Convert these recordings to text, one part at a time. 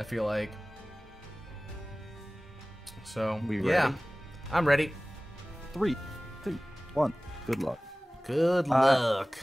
I feel like. So We yeah. I'm ready. Three, two, one. Good luck. Good Uh, luck.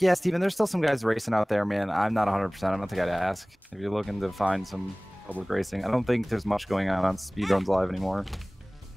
Yeah, Steven, there's still some guys racing out there, man. I'm not 100%. I'm not the guy to ask. If you're looking to find some public racing, I don't think there's much going on on Speedruns Live anymore.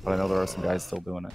But I know there are some guys still doing it.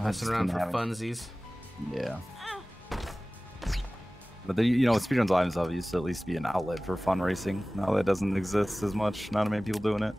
Messing around for funsies. Yeah. But the, you know, Speedruns Live and stuff used to at least be an outlet for fun racing. Now that doesn't exist as much. Not many people doing it.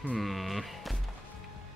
Hmm.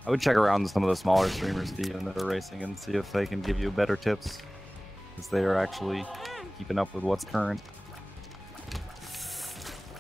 I would check around some of the smaller streamers, Steven, that are racing and see if they can give you better tips. Because they are actually keeping up with what's current.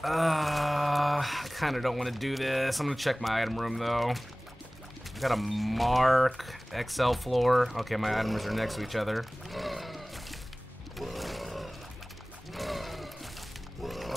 Uh, I kind of don't want to do this. I'm gonna check my item room though. Got a mark XL floor. Okay, my items are next to each other.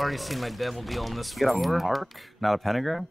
I've already seen my devil deal on this You got a mark, not a pentagram?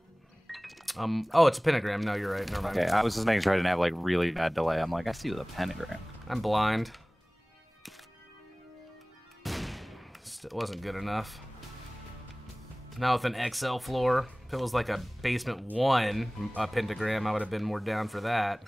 Um. Oh, it's a pentagram. No, you're right. Never mind. Okay, I was just making sure I didn't have like really bad delay. I'm like, I see you with a pentagram. I'm blind. Still wasn't good enough. Now with an XL floor, if it was like a basement one a pentagram, I would have been more down for that.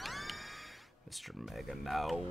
Mr. Mega, no.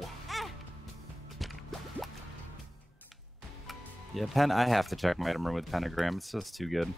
Yeah, pen. I have to check my item room with pentagram. It's just too good.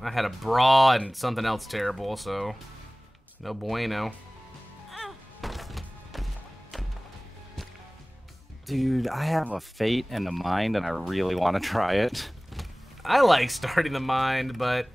I had a bra and something else terrible, so no bueno. Dude, I have a fate and a mind, and I really want to try it. I like starting the mind, but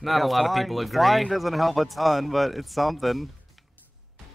not a lot flying- of people agree. Flying doesn't help a ton, but it's something.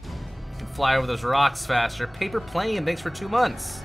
You can fly over those rocks faster. Paper plane, thanks for two months.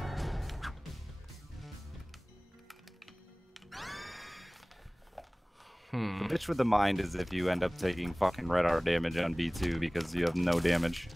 Hmm. The bitch with the mind is if you end up taking fucking red R damage on B2 because you have no damage.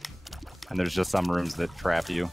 And there's just some rooms that trap you.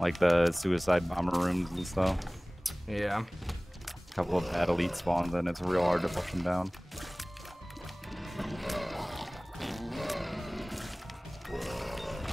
Like the suicide bomber rooms and stuff. Yeah. A couple of bad elite spawns and it's real hard to push them down.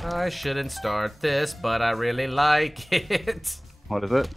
I shouldn't start this, but I really like it. What is it?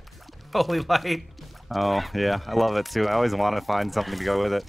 Holy light. Oh, yeah, I love it too. I always want to find something to go with it.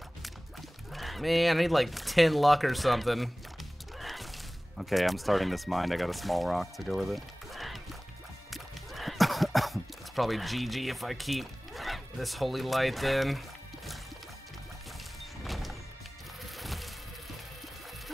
Man, I need like 10 luck or something. Okay, I'm starting this mine. I got a small rock to go with it. It's probably GG if I keep this holy light then.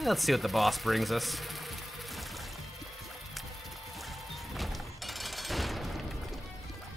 Let's see what the boss brings us.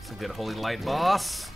It's a good holy light boss.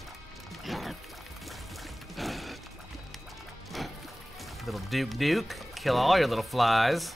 Little Duke Duke. Kill all your little flies.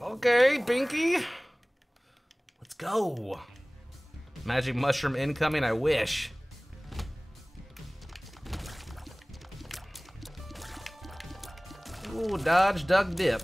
Okay, Pinky. Let's go. Magic mushroom incoming, I wish. Ooh, dodge, duck, dip.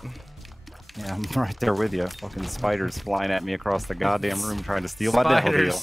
Yeah, I'm right there with you. Fucking spiders flying at me across the goddamn room trying to steal my devil deal.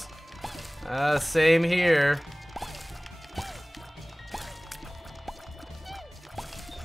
Uh, same here.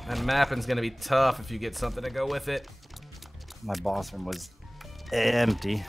And mapping's gonna be tough if you get something to go with it. My boss room was empty.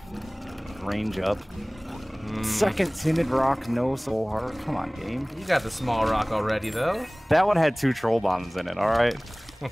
Range up. Hmm. Second tinted rock, no soul heart. Come on, game. You got the small rock already, though. That one had two troll bombs in it, alright? I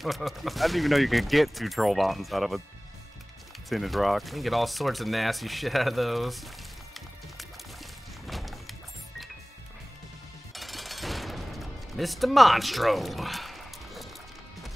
didn't even know you could get two troll bombs out of a tinted rock. You can get all sorts of nasty shit out of those. Mr. Monstro.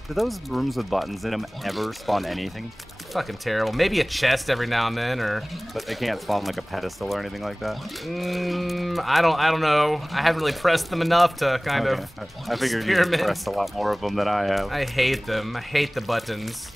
Do those rooms with buttons in them ever spawn anything? Fucking terrible. Maybe a chest every now and then, or But they can't spawn like a pedestal or anything like that? mm, I don't. I don't know. I haven't really pressed them enough to kind Okay. of. I figured you pressed a lot more of them than I have. I hate them. I hate the buttons.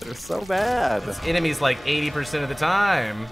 They're so bad. Enemies like 80% of the time.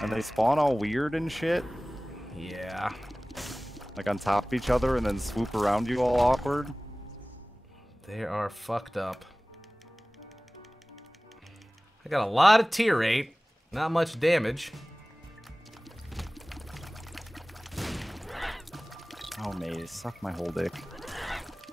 And they spawn all weird and shit. Yeah. Like on top of each other and then swoop around you all awkward. They are fucked up. I got a lot of tier 8. not much damage. Oh, maze, suck my whole dick.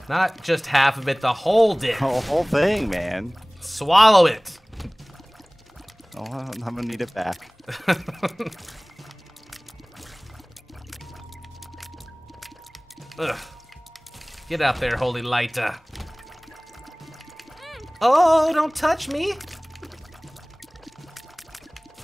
Not just half of it, the whole dick. The whole thing, man. Swallow it. Oh, I'm gonna need it back. Ugh. Get out there, holy lighter. Mm. Oh, don't touch me.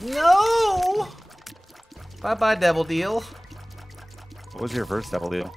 No. Bye-bye, Devil Deal. What was your first Devil deal?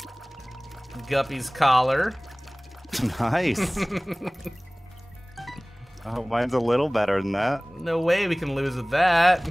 Guppy's collar. nice. oh, mine's a little better than that. No way we can lose with that.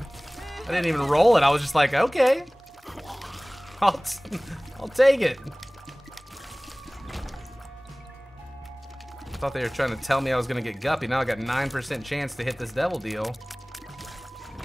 I didn't even roll it. I was just like, okay. I'll, t I'll take it. I thought they were trying to tell me I was going to get Guppy. Now I got 9% chance to hit this Devil Deal.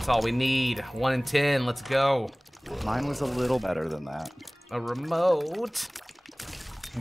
That's all we need. 1 in 10. Let's go. Mine was a little better than that. A remote.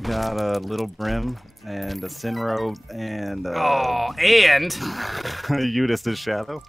Got a little brim and a Sinro and uh, a Oh, and Judas's shadow.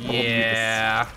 yeah.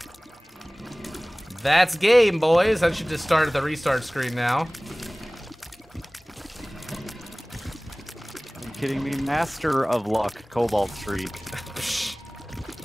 That's game, boys. I should just start at the restart screen now. Are you kidding me? Master of Luck, Cobalt Streak.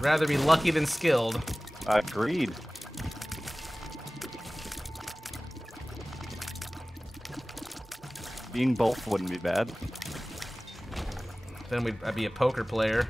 Rather be lucky than skilled. Agreed. Being both wouldn't be bad. Then we'd, I'd be a poker player.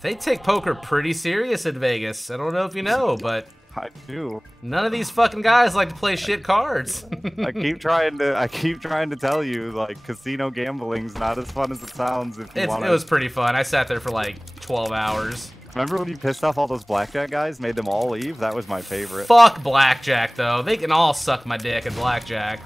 They take poker pretty serious in Vegas. I don't know if you know, but I do. none of these fucking guys like to play shit cards. I keep trying to. I keep trying to tell you, like, casino gambling's not as fun as it sounds. If you It's, want it was pretty fun. I sat there for like 12 hours. Remember when you pissed off all those blackjack guys, made them all leave? That was my favorite. Fuck blackjack though. They can all suck my dick at blackjack.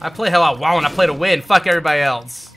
I play how I want. I play to win. Fuck everybody else.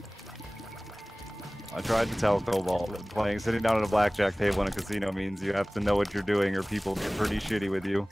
I tried to tell Cobalt that playing sitting down at a blackjack table in a casino means you have to know what you're doing, or people get pretty shitty with you.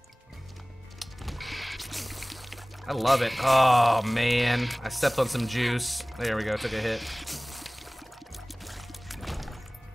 I love it. Oh man, I stepped on some juice. There we go. Took a hit.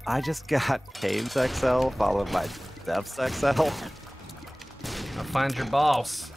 I just got Caves XL followed by Depths XL. I'll find your boss.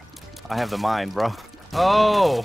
I have the mind, bro. Oh,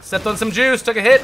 stepped on some juice. Took a hit.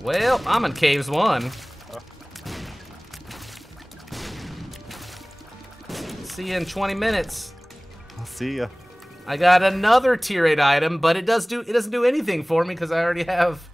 Well, I'm in caves one. See you in 20 minutes. I'll see ya. I got another tier 8 item, but it does do it doesn't do anything for me because I already have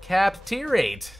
capped tier 8.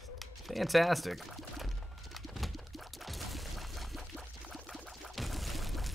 Fantastic.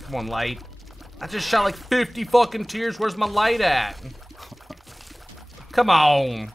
Come on, light. I just shot like 50 fucking tiers. Where's my light at? Come on.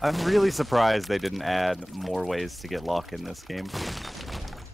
I'm really surprised they didn't add more ways to get luck in this game.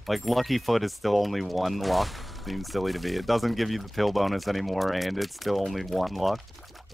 Like, Lucky Foot is still only one luck. Seems silly to me. It doesn't give you the pill bonus anymore, and it's still only one luck.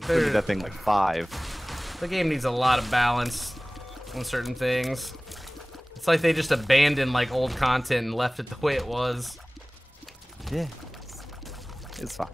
Give that thing like five. The game needs a lot of balance on certain things. It's like they just abandoned like old content and left it the way it was. Yeah. It's fine.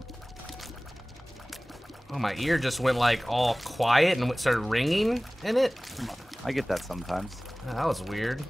Oh, my ear just went like all quiet and started ringing in it. I get that sometimes. Oh, that was weird.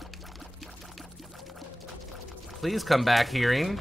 Please come back, hearing.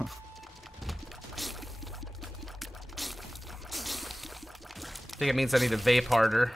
I think it means I need to vape harder.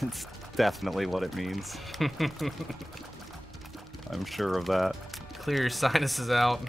it's definitely what it means. I'm sure of that. Clear your sinuses out.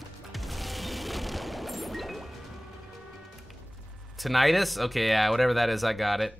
Tinnitus? Okay, yeah, whatever that is, I got it.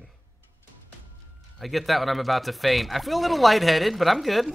I get that when I'm about to faint. I feel a little lightheaded, but I'm good.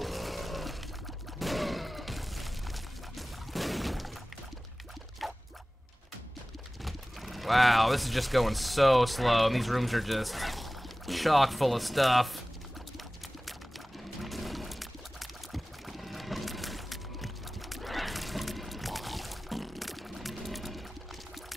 Wow, this is just going so slow, and these rooms are just chock full of stuff.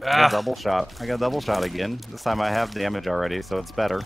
I got Ah. double shot. I got double shot again. This time I have damage already, so it's better.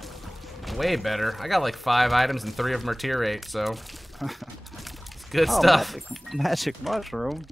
Way better. I got like five items and three of them are tier 8, so. It's good Oh, stuff. Magic, magic mushroom.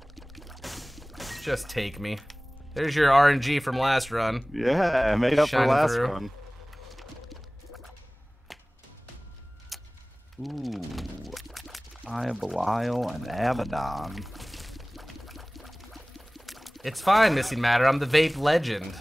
Just take me. There's your RNG from last run. Yeah, I made up Shining for last through. one. Ooh. Of Belial and Abaddon. It's fine, Missing Matter. I'm the vape legend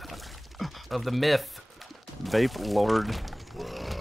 of the myth. Vape Lord.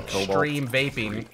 Extreme vaping.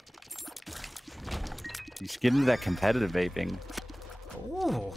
You should get into that competitive vaping. Ooh.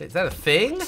Is that a thing?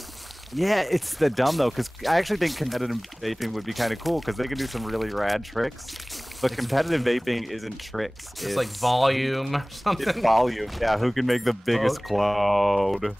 Yeah, it's the dumb though, because I actually think competitive vaping would be kind of cool because they can do some really rad tricks. But competitive vaping isn't tricks. It's, like volume or it's volume. Yeah, who can make the biggest Okay. cloud?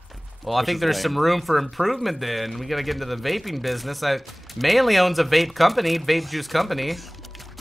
Well, I think there's lame. some room for improvement then. We gotta get into the vaping business. I Manly owns a vape company, vape juice company.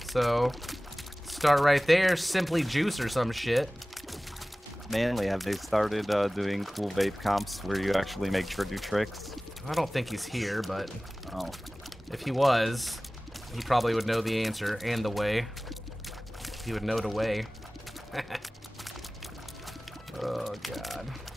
So start right there. Simply Juice or some shit. Manly, have they started uh, doing cool vape comps where you actually make sure to do tricks? I don't think he's here, but Oh, if he was, he probably would know the answer and the way. He would know the way.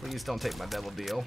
oh. Please don't take my devil deal.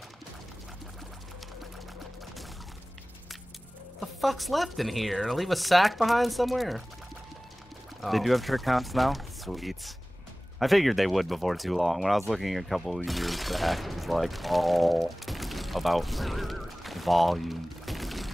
The fuck's left in here? To leave a sack behind somewhere? they Oh. do have trick comps now. Sweet. I figured they would before too long. When I was looking a couple of years back, it was like all about volume.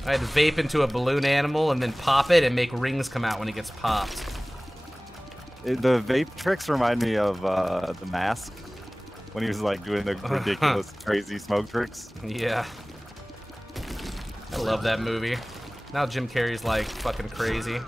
I had to vape into a balloon animal and then pop it and make rings come out when it gets popped. It- the vape tricks remind me of uh, the mask when he was like doing the ridiculous, crazy smoke tricks. Yeah. I love that movie. Now Jim Carrey's like fucking crazy.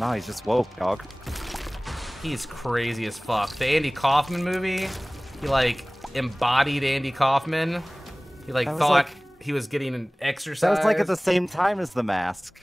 Nah, he's just woke, dog. He's crazy as fuck. The Andy Kaufman movie, he like embodied Andy Kaufman. He like thought like- he was getting an exercise. That was like at the same time as the mask.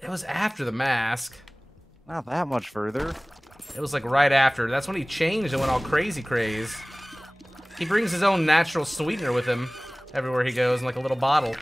It was after the mask. Not that much further. It was like right after. That's when he changed and went all crazy craze. He brings his own natural sweetener with him everywhere he goes in like a little bottle.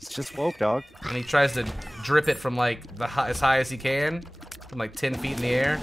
He's just woke, dog. And he tries to drip it from like the high, as high as he can, from like 10 feet in the air.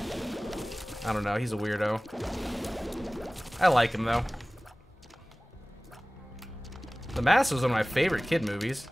I don't know. He's a weirdo. I like him though. The Mask was one of my favorite kid movies.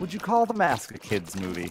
Would you call the mask a kids movie?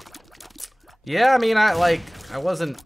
Yeah, I mean, I like, I wasn't.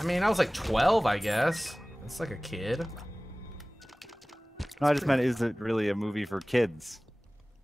I mean, I was like 12, I guess. It's like a kid. No, I just meant, is it really a movie for kids?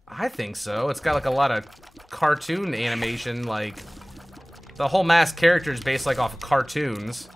I think so. It's got like a lot of cartoon animation, like the whole mask character is based like off of cartoons.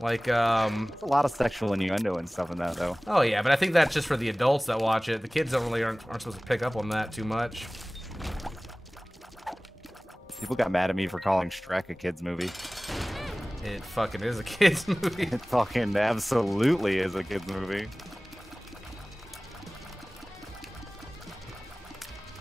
Like, um, There's a lot of sexual innuendo and stuff in that, though. oh yeah, but I think that's just for the adults that watch it. The kids don't really aren't, aren't supposed to pick up on that too much. People got mad at me for calling Shrek a kids movie. It fucking is a kids movie. It fucking absolutely is a kids movie.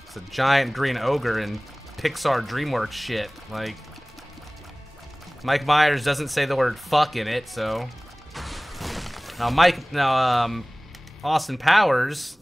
It's a giant green ogre and Pixar DreamWorks shit. Like, Mike Myers doesn't say the word fuck in it, so. Now, Mike, now, um, Austin Powers,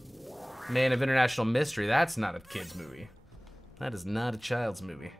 Man of International Mystery, that's not a kid's movie. That is not a child's movie.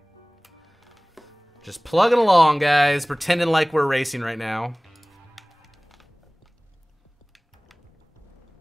Just plugging along, guys, pretending like we're racing right now.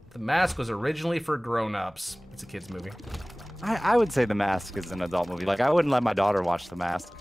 The Mask was originally for grown-ups. It's a kid's movie. I, I would say The Mask is an adult movie. Like, I wouldn't let my daughter watch The Mask.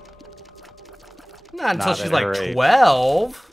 Not until Not she's like 12.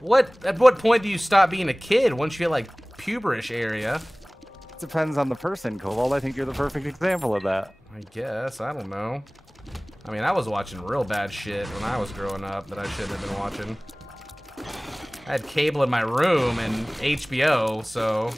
What at what point do you stop being a kid? Once you hit like puberish area? It depends on the person, Cobalt. I think you're the perfect example of that. I guess. I don't know. I mean, I was watching real bad shit when I was growing up that I shouldn't have been watching. I had cable in my room and HBO, so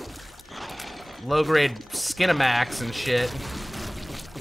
low grade Skinemax and shit.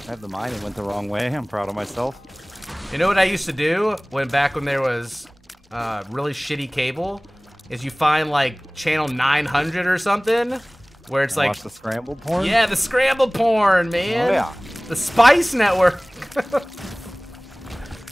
I have the mind and went the wrong way. I'm proud of myself. You know what I used to do when back when there was uh, really shitty cable? Is you find like channel 900 or something, where it's like, Watch the scrambled porn? yeah, the scramble porn, man. Oh, yeah. The Spice Network.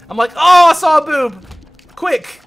I'm like, oh, I saw a boob. Quick.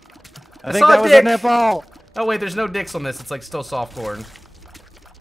I think saw that a was dick. a nipple. Oh wait, there's no dicks on this. It's like still soft corn.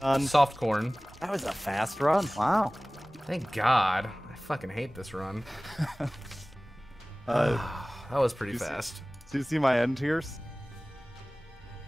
Um, Soft corn. that was a fast run. Wow. Thank God. I fucking hate this run. Uh, That was pretty You see- fast. do you see my end tears?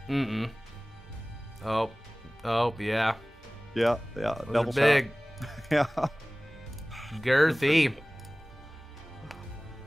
Mm-mm. Oh. Oh, yeah. Yeah, yeah. Those double big. Yeah. Girthy.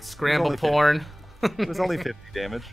Scramble porn. It was only 50 damage.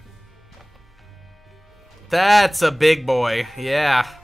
That's a big boy. Yeah.